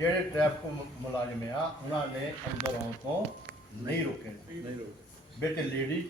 ਜਿਹੜੇ ਟ੍ਰੈਫਿਕ ਮੁਲਾਜ਼ਮ ਆ ਉਹਨਾਂ ਨੇ ਅੰਦਰ ਆਉਣ ਤੋਂ ਨਹੀਂ ਰੋਕੇ ਨਹੀਂ ਰੋਕ। ਵਿੱਚ ਲੇਡੀ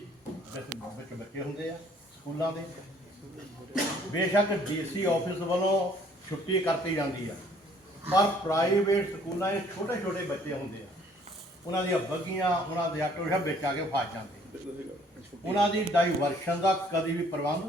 ਵਿੱਚ ਬੱਚੇ ਹੁੰਦੇ ਆ ਸਕੂਲਾਂ ਦੇ। ਬੇਸ਼ੱਕ ਡੀਸੀ ਆਫਿਸ ਵੱਲੋਂ ਛੁੱਟੀ ਕਰਤੀ ਜਾਂਦੀ ਆ ਪਰ ਪ੍ਰਾਈਵੇਟ ਸਕੂਲਾਂ 'ਚ ਛੋਟੇ ਛੋਟੇ ਬੱਚੇ ਹੁੰਦੇ ਆ। ਉਹਨਾਂ ਦੀਆਂ ਬੱਗੀਆਂ ਉਹਨਾਂ ਦੇ ਆਟੋ ਸ਼ਾ ਵਿੱਚ ਆ ਕੇ ਫਸ ਜਾਂਦੇ। ਉਹਨਾਂ ਦੀ ਡਾਈਵਰਸ਼ਨ ਦਾ ਕਦੀ ਵੀ ਪ੍ਰਬੰਧ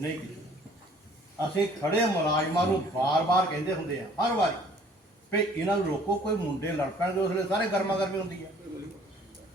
ਨਹੀਂ ਕੀਤਾ। ਅਸੀਂ ਖੜੇ ਮੁਲਾਜ਼ਮਾਂ ਨੂੰ ਬਾਰ-ਬਾਰ ਕਹਿੰਦੇ ਹੁੰਦੇ ਆ ਹਰ ਵਾਰੀ ਵੀ ਇਹਨਾਂ ਨੂੰ ਰੋਕੋ ਕੋਈ ਮੁੰਡੇ ਲੜ ਪੈਣਗੇ ਉਸ ਵੇਲੇ ਸਾਰੇ ਗਰਮਾ ਗਰਮੀ ਹੁੰਦੀ ਆ।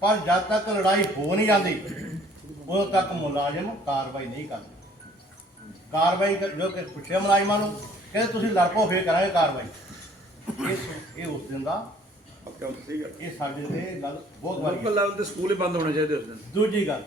ਪਰ ਜਦ ਤੱਕ ਲੜਾਈ ਹੋ ਨਹੀਂ ਜਾਂਦੀ ਉਦੋਂ ਤੱਕ ਮੁਲਾਜ਼ਮ ਕਾਰਵਾਈ ਨਹੀਂ ਕਰਦੇ। ਕਾਰਵਾਈ ਕਰ- ਜੋ ਕਿ ਪੁੱਛਿਆ ਮੁਲਾਜ਼ਮਾਂ ਨੂੰ ਕਹਿੰਦੇ ਤੁਸੀਂ ਲੜ ਪਓ ਫੇਰ ਕਰਾਂਗੇ ਕਾਰਵਾਈ। ਇਹ ਇਹ ਉਸ ਦਿਨ ਦਾ ਇਹ ਸਾਡੇ ਤੇ ਗੱਲ ਬਹੁਤ ਵਾਰੀ ਲੋਕਲ ਲੈਵਲ ਤੇ ਸਕੂਲ ਹੀ ਬੰਦ ਹੋਣੇ ਚਾਹੀਦੇ ਉਸ ਦਿਨ। ਦੂਜੀ ਗੱਲ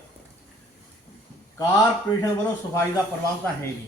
ਕਾਰਪੋਰੇਸ਼ਨ ਵੱਲੋਂ ਸਫ਼ਾਈ ਦਾ ਪ੍ਰਬੰਧ ਤਾਂ ਹੈ ਨਹੀਂ।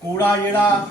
ਕੂੜਾ ਜਿਹੜਾ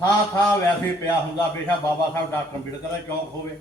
ਥਾਂ ਥਾਂ ਵੈਸੇ ਪਿਆ ਹੁੰਦਾ, ਬੇਸ਼ੱਕ ਬਾਬਾ ਸਾਹਿਬ ਡਾਕਟਰ ਅੰਬੇਡਕਰ ਦਾ ਚੌਂਕ ਹੋਵੇ,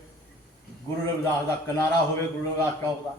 ਗੁਰੂ ਰਵਿਦਾਸ ਦਾ ਕਿਨਾਰਾ ਹੋਵੇ, ਗੁਰੂ ਰਵਿਦਾਸ ਚੌਂਕ ਦਾ।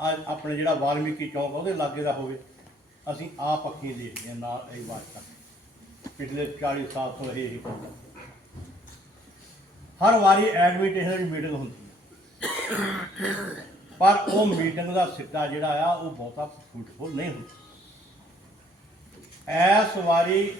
ਅੱਜ ਆਪਣੇ ਜਿਹੜਾ ਵਾਲਮੀਕੀ ਚੌਂਕ ਉਹਦੇ ਲਾਗੇ ਦਾ ਹੋਵੇ। ਅਸੀਂ ਆਪ ਅੱਖੀਂ ਦੇਖਦੇ ਹਾਂ ਨਾਲ ਇਹ ਬਾਤ ਪਿਛਲੇ 40 ਸਾਲ ਤੋਂ ਇਹ ਹੀ ਹਰ ਵਾਰੀ ਐਡਮਿਨਿਸਟ੍ਰੇਸ਼ਨ ਦੀ ਮੀਟਿੰਗ ਹੁੰਦੀ ਹੈ ਪਰ ਉਹ ਮੀਟਿੰਗ ਦਾ ਸਿੱਟਾ ਜਿਹੜਾ ਆ, ਉਹ ਬਹੁਤਾ ਫਰੂਟਫੁਲ ਨਹੀਂ ਹੁੰਦਾ। ਐਸ ਵਾਰੀ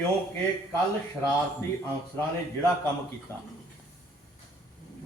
ਕਿਉਂਕਿ ਕੱਲ ਸ਼ਰਾਰਤੀ ਅਨਸਰਾਂ ਨੇ ਜਿਹੜਾ ਕੰਮ ਕੀਤਾ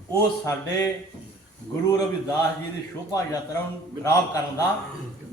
ਉਹ ਸਾਡੇ ਗੁਰੂ ਰਵਿਦਾਸ ਜੀ ਦੀ ਸ਼ੋਭਾ ਯਾਤਰਾ ਨੂੰ ਖਰਾਬ ਕਰਨ ਦਾ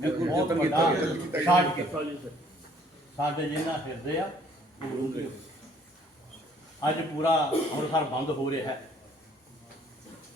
ਇੱਕ ਬਹੁਤ ਯਤਨ ਵੱਡਾ ਕੀਤਾ, ਯਤਨ ਕੀਤਾ। ਸਾਡੇ ਜਿਹਨਾਂ ਫਿਰਦੇ ਆ ਉਹ ਰੁਕੇ ਅੱਜ ਪੂਰਾ ਅੰਮ੍ਰਿਤਸਰ ਬੰਦ ਹੋ ਰਿਹਾ ਹੈ।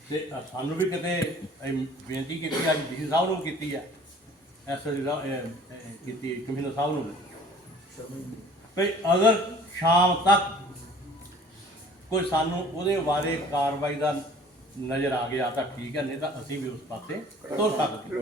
ਤੇ ਸਾਨੂੰ ਵੀ ਕਿਤੇ ਬੇਨਤੀ ਕੀਤੀ ਅੱਜ ਡੀਸੀ ਸਾਹਿਬ ਨੂੰ ਕੀਤੀ ਹੈ ਐਸਐਸਡੀ ਸਾਹਿਬ ਕੀਤੀ ਕਮਿਸ਼ਨਰ ਸਾਹਿਬ ਨੂੰ ਵੀ ਅਗਰ ਸ਼ਾਮ ਤੱਕ ਕੋਈ ਸਾਨੂੰ ਉਹਦੇ ਬਾਰੇ ਕਾਰਵਾਈ ਦਾ ਨਜ਼ਰ ਆ ਗਿਆ ਤਾਂ ਠੀਕ ਹੈ ਨਹੀਂ ਤਾਂ ਅਸੀਂ ਵੀ ਉਸ ਪਾਸੇ ਤੁਰ ਸਕਦੇ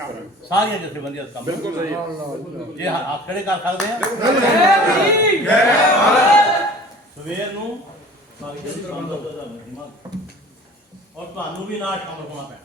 ਹਾਂ। ਸਾਰੀਆਂ ਜਥੇਬੰਦੀਆਂ ਕੰਮ ਬਿਲਕੁਲ ਸਹੀ ਹੈ। ਜੇ ਹੱਥ ਖੜੇ ਕਰ ਸਕਦੇ ਆ ਸਵੇਰ ਨੂੰ ਸਾਰੀ ਮਹਿਮਾ। ਔਰ ਤੁਹਾਨੂੰ ਵੀ ਨਾਲ ਸ਼ਾਮਲ ਹੋਣਾ ਪੈਣਾ।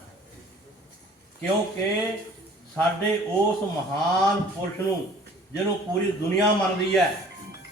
ਕਿਉਂਕਿ ਸਾਡੇ ਉਸ ਮਹਾਨ ਪੁਰਸ਼ ਨੂੰ ਜਿਹਨੂੰ ਪੂਰੀ ਦੁਨੀਆ ਮੰਨਦੀ ਹੈ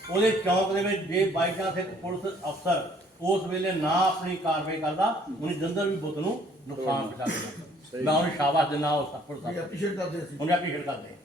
ਉਹਦੇ ਚੌਂਕ ਦੇ ਵਿੱਚ ਜੇ ਬਾਈ ਚਾਂਸ ਇੱਕ ਪੁਲਿਸ ਅਫਸਰ ਉਸ ਵੇਲੇ ਨਾ ਆਪਣੀ ਕਾਰਵਾਈ ਕਰਦਾ ਉਹਨੇ ਜੰਦਰ ਵੀ ਬੁੱਤ ਨੂੰ ਨੁਕਸਾਨ ਪਹੁੰਚਾ ਦੇਣਾ ਮੈਂ ਉਹਨੂੰ ਸ਼ਾਬਾਸ਼ ਦਿੰਦਾ ਉਸ ਪੁਲਿਸ ਇਹ ਅਫਸਰ ਐਪਰੀਸ਼ੀਏਟ ਕਰਦੇ ਸੀ। ਉਹਨੇ ਐਪਰੀਸ਼ੀਏਟ ਕਰਦੇ।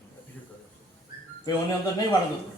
ਤੇ ਉਹਨੇ ਅੰਦਰ ਨਹੀਂ ਵੜਨ ਦਿੱਤਾ।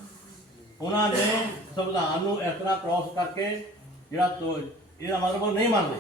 ਉਹਨਾਂ ਨੇ ਸੰਵਿਧਾਨ ਨੂੰ ਇਸ ਤਰ੍ਹਾਂ ਕ੍ਰਾਸ ਕਰਕੇ ਜਿਹੜਾ ਤੋ- ਇਹਦਾ ਮਤਲਬ ਉਹ ਨਹੀਂ ਮੰਨਦੇ।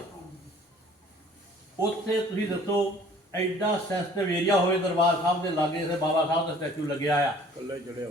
ਉੱਥੇ ਤੁਸੀਂ ਦੱਸੋ ਐਡਾ ਸੈਂਸਿਟਿਵ ਏਰੀਆ ਹੋਵੇ ਦਰਬਾਰ ਸਾਹਿਬ ਦੇ ਲਾਗੇ ਇਥੇ ਬਾਬਾ ਸਾਹਿਬ ਦਾ ਸਟੈਚੂ ਲੱਗਿਆ ਆ। ਕੱਲਾ ਹੀ ਚੜਿਆ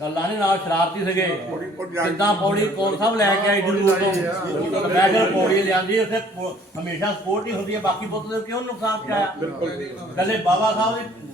ਗੱਲਾਂ ਨਹੀਂ ਨਾਲ ਸ਼ਰਾਰਤੀ ਸੀਗੇ। ਕਿੱਦਾਂ ਪੌੜੀ ਕੋਲ ਸਾਹਿਬ ਲੈ ਕੇ ਆਈ ਦੂਰ ਤੋਂ ਮੈਂ ਕਿਹਾ ਪੌੜੀ ਲਿਆਂਦੀ ਉੱਥੇ ਹਮੇਸ਼ਾ ਸਪੋਰਟ ਹੀ ਹੁੰਦੀ ਹੈ ਬਾਕੀ ਪੁੱਤ ਦੇ ਕਿਉਂ ਨੁਕਸਾਨ ਪਹੁੰਚਾਇਆ ਕੱਲੇ ਬਾਬਾ ਸਾਹਿਬ ਦੀ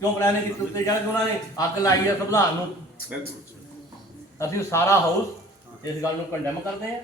ਕਿਉਂ ਪਲਾਨਿੰਗ ਕੀਤੀ ਉੱਤੇ ਜਾ ਕੇ ਉਹਨਾਂ ਨੇ ਅੱਗ ਲਾਈ ਹੈ ਸੰਵਿਧਾਨ ਨੂੰ? ਬਿਲਕੁਲ ਅਸੀਂ ਸਾਰਾ ਹਾਊਸ ਇਸ ਗੱਲ ਨੂੰ ਕੰਡੈਮ ਕਰਦੇ ਹਾਂ।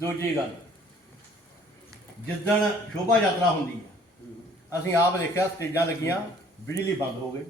ਦੂਜੀ ਗੱਲ ਜਿੱਦਣ ਸ਼ੋਭਾ ਯਾਤਰਾ ਹੁੰਦੀ ਹੈ ਅਸੀਂ ਆਪ ਦੇਖਿਆ ਸਟੇਜਾਂ ਲੱਗੀਆਂ ਬਿਜਲੀ ਬੰਦ ਹੋ ਗਈ।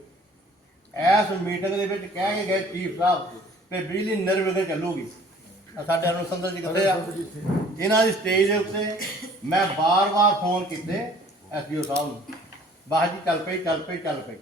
ਐਸ ਮੀਟਿੰਗ ਦੇ ਵਿੱਚ ਕਹਿ ਕੇ ਗਏ ਚੀਫ ਸਾਹਿਬ ਕਿ ਬਿਜਲੀ ਨਿਰਵਿਘਨ ਚੱਲੂਗੀ। ਆਹ ਸਾਡੇ ਅਰੁਣ ਜੀ ਕਿੱਥੇ ਆ? ਇਹਨਾਂ ਦੀ ਸਟੇਜ ਦੇ ਉੱਤੇ ਮੈਂ ਬਾਰ-ਬਾਰ ਫੋਨ ਕੀਤੇ ਐਸਡੀਓ ਸਾਹਿਬ ਨੂੰ। ਬਾਹਰ ਜੀ, ਚੱਲ ਪਈ ਚੱਲ ਪਈ ਚੱਲ ਪਈ।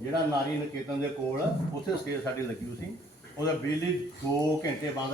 ਜਿਹੜਾ ਨਾਰੀ ਨਿਕੇਤਨ ਦੇ ਕੋਲ, ਉੱਥੇ ਸਟੇਜ ਸਾਡੀ ਲੱਗੀ ਹੋਈ ਸੀ। ਉਹਦਾ ਬਿਜਲੀ 2 ਘੰਟੇ ਬੰਦ